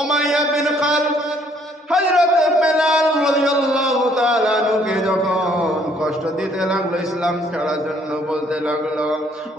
ওমাইয়া বিন খালফ হযরত বেলাল রাদিয়াল্লাহু তাআলা আনহুকে যখন কষ্ট দিতে লাগল, ইসলাম ছাড়ার জন্য বলতে লাগল,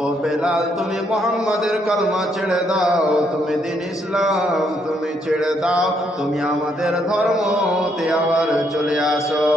ও বেলাল, তুমি মোহাম্মদের কালমা ছেড়ে দাও, তুমি দিন ইসলাম তুমি ছেড়ে দাও, তুমি আমাদের ধর্মতে আবার চলে আসো।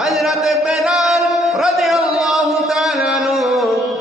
হযরত বেলাল রাদিয়াল্লাহু তাআলা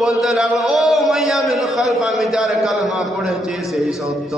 বলতে লাগল, ও মাইয়া বিন খালফ আমি যার কালমা পড়েছি সেই সত্য।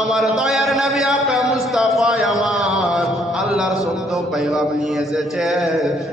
আমার দয়ার নবী আপা মুস্তাফা আমার আল্লাহর সত্য পাইবাব নিয়ে এসেছে।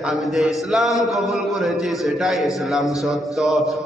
আমি যে ইসলাম কবুল করেছি সেটাই ইসলাম সত্য।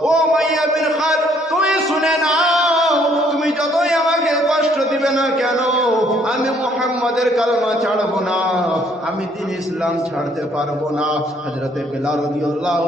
ও মাইয়া বিন খালফ তুমি শুনে নাও, তুমি যতই আমাকে কষ্ট দিবে না কেন আমি মোহাম্মদের কালমা ছাড়বো না। আমি দিন ইসলাম ছাড়তে পারব না। হজরতে বেলাল রাদিয়াল্লাহু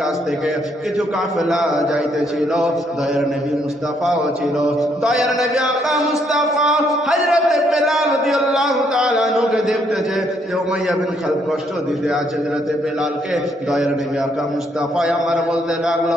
কাছ থেকে কিছু কাফেলা যাইতেছিল। দয়ার নবী মুস্তাফাও ছিল। দয়ার নবী আকা মুস্তাফা হজরতে বেলাল রাদিয়াল্লাহু তাআলা দেখতেছে যে উমাইয়া বিন কষ্ট দিতে আছে হজরতে বেলালকে। দয়ার নবী আকা মুস্তাফা আমার বলতে লাগল,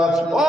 ও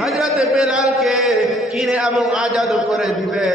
হজরত বেলালকে কিনে এবং আজাদ করে দিবে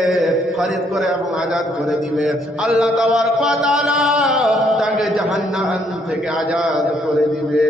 খরিদ করে এবং আজাদ করে দিবে। আল্লাহ তাওয়ার কথা তাকে জাহান্নাম থেকে আজাদ করে দিবে।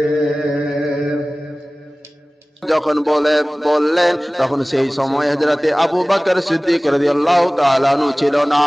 যখন বলে, বললেন, তখন সেই সময় হজরতে আবু বকর সিদ্দিক রাদিয়াল্লাহু তাআলা নু ছিল না।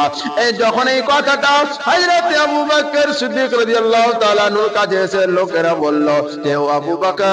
এই যখন এই কথাটা হজরতে আবু বকর সিদ্দিক রাদিয়াল্লাহু তাআলা কাছে এসে লোকেরা বলল যে ও আবু বকর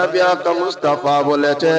নবী মুস্তাফা বলেছে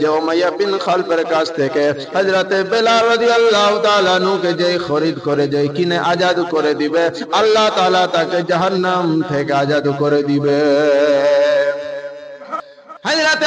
যে উমাইয়া বিন খালফের কাছ থেকে হজরতে বেলাল রাদিয়াল্লাহু তাআলা যে খরিদ করে যে কিনে আজাদ করে দিবে, আল্লাহ তাআলা তাকে জাহান্নাম থেকে আজাদ করে দিবে। হযরত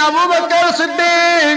আবু বকর সিদ্দিক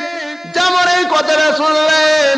যেমন এই কথাটা শুনলেন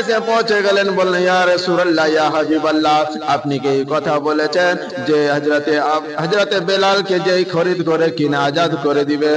এসে পৌঁছে গেলেন, বললেন, ইয়া রাসূলুল্লাহ, ইয়া হাবিবাল্লাহ, আপনি কি কথা বলেছেন যে হযরতে হযরতে বেলালকে যে খরিদ করে কিনা আজাদ করে দিবে?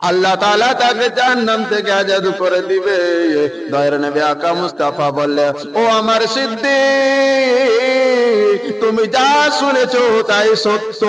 আল্লাহ তাআলা তাকে জাহান্নাম থেকে আজাদ করে দিবে। দয়ার নবী আকা মুস্তাফা বললে, ও আমার সিদ্দিক, তুমি যা শুনেছো তাই সত্য।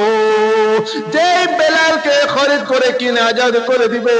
যে বেলালকে খরিদ করে কিনে আজাদ করে দিবে,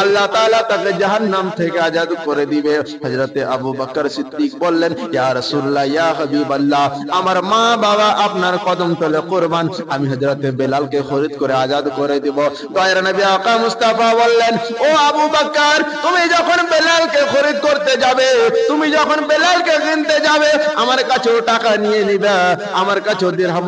আল্লাহ তাআলা তাকে জাহান্নাম থেকে আজাদ করে দিবে। হযরতে আবু বকর সিদ্দিক বললেন, ইয়া রাসূলুল্লাহ, ইয়া হাবিবাল্লাহ, আমার মা বাবা আপনার কদম তলে কুরবান, আমি হযরতে বেলালকে খরিদ করে আজাদ করে দিব। দয়ার নবী আকা মুস্তাফা বললেন, ও আবু বকর তুমি যখন বেলালকে খরিদ করতে যাবে, তুমি যখন বেলালকে কিনতে যাবে, আমার কাছেও টাকা নিয়ে নিবা, আমার কাছেও দিরহাম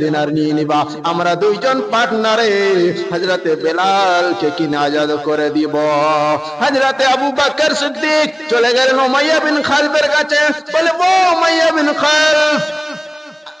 দিনার নিয়ে নিবা। আমরা দুইজন পার্টনারে হযরতে বেলালকে কিনে আজাদ করে দিব। হযরতে আবু বকর সিদ্দিক চলে গেলেন উমাইয়া বিন খালফের কাছে। বলে, ও উমাইয়া বিন খালফ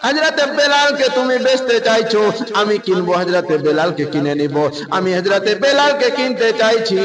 হজরতে বেলালকে তুমি বেচতে চাইছো, আমি কিনবো হজরতে বেলালকে কিনে নিব। আমি হজরতে বেলালকে কিনতে চাইছি।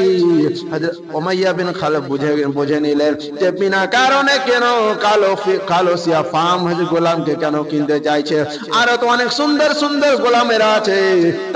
উমাইয়া বিন বুঝে বুঝে নিলেন যে বিনা কারণে কেন কালো কালো সিয়া ফার্ম গোলামকে কেন কিনতে চাইছে? আরও তো অনেক সুন্দর সুন্দর গোলামেরা আছে,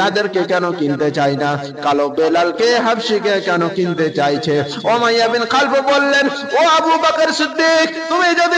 তাদেরকে কেন কিনতে চাই না? কালো বেলালকে হাবশিকে কেন কিনতে চাইছে? উমাইয়া বিন খালফ বললেন, ও আবু বকর সিদ্দিক, তুমি যদি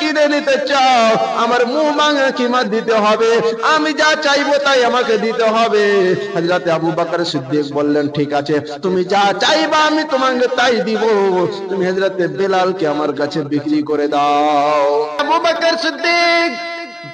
কিনে নিতে চাও, আমার মুখ ভাঙা কিমা দিতে হবে। আমি যা চাইব তাই আমাকে দিতে হবে। হাজরাতে আবু বাকর সিদ্দিক বললেন, ঠিক আছে, তুমি যা চাইবা আমি তোমাকে তাই দিব। তুমি হাজরাতে বেলালকে আমার কাছে বিক্রি করে দাও। আবু বাকর সিদ্দিক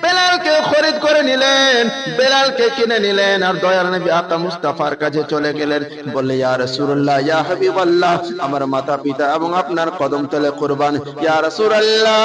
বেলালকে খরিদ করে নিলেন, বেলালকে কিনে নিলেন, আর দয়ার নবী আকা মুস্তাফার কাছে চলে গেলেন। বললে, ইয়া রাসূলুল্লাহ, ইয়া হাবিবাল্লাহ, আমার মাতা পিতা এবং আপনার কদম তলে কুরবান। ইয়া রাসূলুল্লাহ,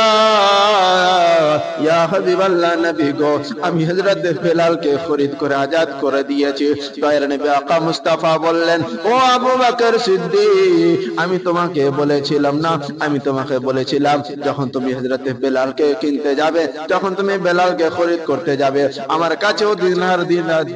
ইয়া হাবিবাল্লাহ, নবী গো, আমি হযরত বেলালকে খরিদ করে আজাদ করে দিয়েছি। দয়ার নবী আকা মুস্তাফা বললেন, ও আবু বকর সিদ্দিক, আমি তোমাকে বলেছিলাম না, আমি তোমাকে বলেছিলাম, যখন তুমি হযরত বেলালকে কিনতে যাবে, যখন তুমি বেলালকে খরিদ করতে যাবে। আমার কাছেও দিনার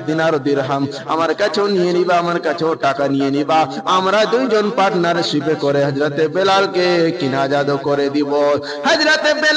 দিনার দিরহাম। আমার কাছেও নিয়ে নিবা, আমার কাছেও টাকা নিয়ে নিবা। আমরা দুইজন পার্টনারশিপে করে হযরতে বেলালকে কিনা আজাদ করে দিব। হযরতে বেলাল